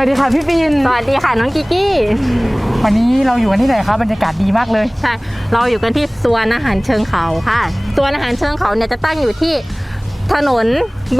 วัสดีค่ะพี่ปิน สวัสดีค่ะน้องกิกกี้วันนี้เราอยู่กันที่ไหนคะบรรยากาศดีมากเลย ใช่เราอยู่กันที่สวนอาหารเชิงเขาค่ะสวนอาหารเชิงเขาเนี่ยจะตั้งอยู่ที่ถนน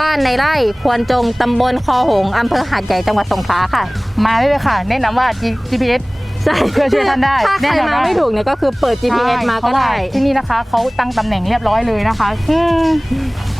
บ้านในไร่ควรจงตำบลคอหงส์อำเภอหาดใหญ่จังหวัดสงขลาค่ะ มาได้เลยค่ะ แนะนำว่า G- GPS ใช่เพื่อช่วยท่านได้ถ้าใครแน่นอนมาได้ ไม่ถูกเนี่ยก็คือเปิด GPS ใช่มาเพก็ราะว่าได้ที่นี่นะคะเขาตั้งตำแหน่งเรียบร้อยเลยนะคะอืม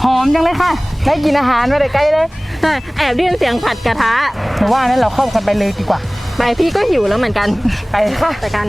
หอมจังเลยค่ะได้กินอาหารมาแต่ใกล้เลยใช่แอบได้ยินเสียงผัดกระทะ หนูว่านั้นเราเข้ากันไปเลยดีกว่า ไปพี่ก็หิวแล้วเหมือนกันไปค่ะแต่กัน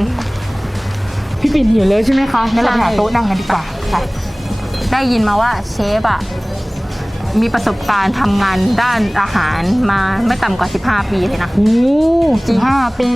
พี่ปิ่นหิวเลยใช่ไหมคะงั้นเราไปหาใช่โต๊ะนั่งกันดีกว่าไปได้ยินมาว่าเชฟอะมีประสบการณ์ทำงานด้านอาหารมาไม่ต่ำกว่า 15 ปีเลยนะ โอ้จริงห้าปี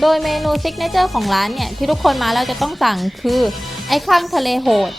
โดยเมนูซิกเนเจอร์ของร้านเนี่ย ที่ทุกคนมาแล้วจะต้องสั่งคือ ไอ้ข้างทะเลโหด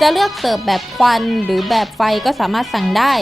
จะเลือกเสิร์ฟแบบควันหรือแบบไฟก็สามารถสั่งได้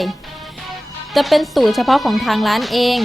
จะเป็นสูตรเฉพาะของทางร้านเอง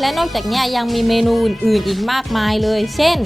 และนอกจากนี้ยยังมีเมนูอื่นๆอีกมากมายเลย เช่น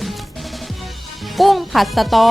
กุ้งผัดสตอ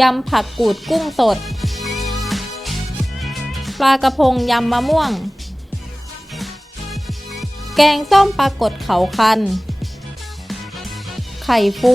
ยำผักกูดกุ้งสด ปลากระพงยำมะม่วง แกงส้มปลากดเขาคัน ไข่ฟู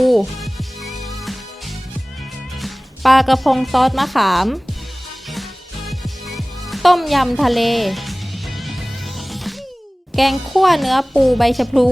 ปลากระพงซอสมะขาม ต้มยำทะเล แกงคั่วเนื้อปูใบชะพลู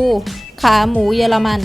ขาหมูเยอรมัน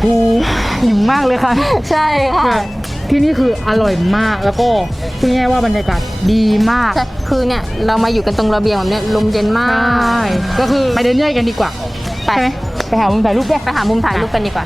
โอ้หิวมากเลยค่ะ ใช่ค่ะแบบที่นี่คืออร่อยมากแล้วก็พูดง่ายๆว่าบรรยากาศดีมาก ใช่คือเนี่ยเรามาอยู่กันตรงระเบียงแบบเนี้ยลมเย็นมาใช่กก็คือไปเดินย่อยกันดีกว่า ไป ใช่ไหมไปหามุมถ่ายรูปด้วย ไปหามุมถ่ายรูปกันดีกว่า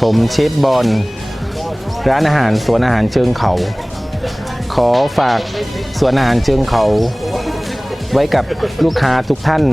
ผมเชฟบอลร้านอาหารสวนอาหารเชิงเขา ขอฝากสวนอาหารเชิงเขา ไว้กับลูกค้าทุกท่าน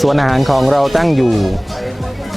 สวนอาหารของเราตั้งอยู่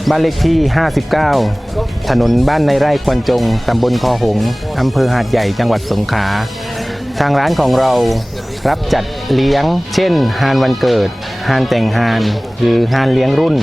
บ้านเลขที่ 59 ถนนบ้านในไร่ควนจง ตำบลคอหงอำเภอหาดใหญ่จังหวัดสงขลาทางร้านของเรารับจัดเลี้ยง เช่นฮานวันเกิดฮานแต่งฮาน หรือฮานเลี้ยงรุ่น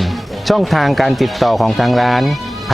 ช่องทางการติดต่อของทางร้าน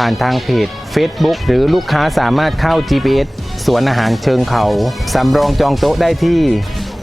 ผ่านทางเพจ Facebook หรือลูกค้าสามารถเข้า GPS สวนอาหารเชิงเขา สำรองจองโต๊ะได้ที่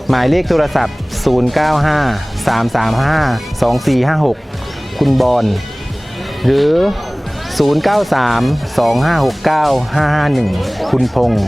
หมายเลขโทรศัพท์ 095 335 2456 คุณบอลหรือ 093 2569 551 คุณพงศ์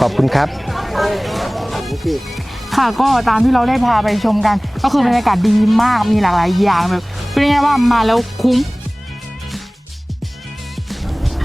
ขอบคุณครับ ค่ะก็ตามที่เราได้พาไปชมกัน ก็คือบรรยากาศดีมากมีหลากหลายอย่างแบบเป็นไงายๆว่ามาแล้วคุ้ม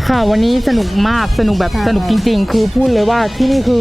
ค่ะวันนี้สนุกมากสนุกแบบใช่สนุกจริง ๆ คือพูดเลยว่าที่นี่คือ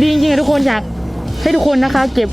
ดีจริงๆทุกคนอยากให้ทุกคนนะคะ เก็บ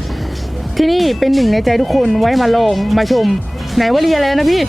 ที่นี่เป็นหนึ่งในใจทุกคนไว้มาลองมาชม ไหนว่าเรียนอะไรนะพี่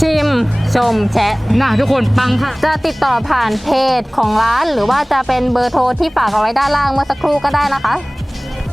ชิมชมแชะน่ะทุกคนปังค่ะ จะติดต่อผ่านเพจของร้าน หรือว่าจะเป็นเบอร์โทรที่ฝากเอาไว้ด้านล่างเมื่อสักครู่ก็ได้นะคะ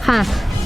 ค่ะ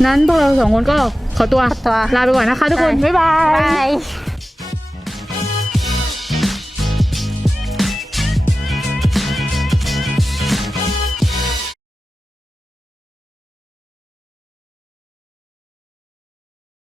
นั้นพวกเราสองคนก็ขอตัวขอตัวลาไปก่อนนะคะ ทุกคนใช่บ๊ายบายบาย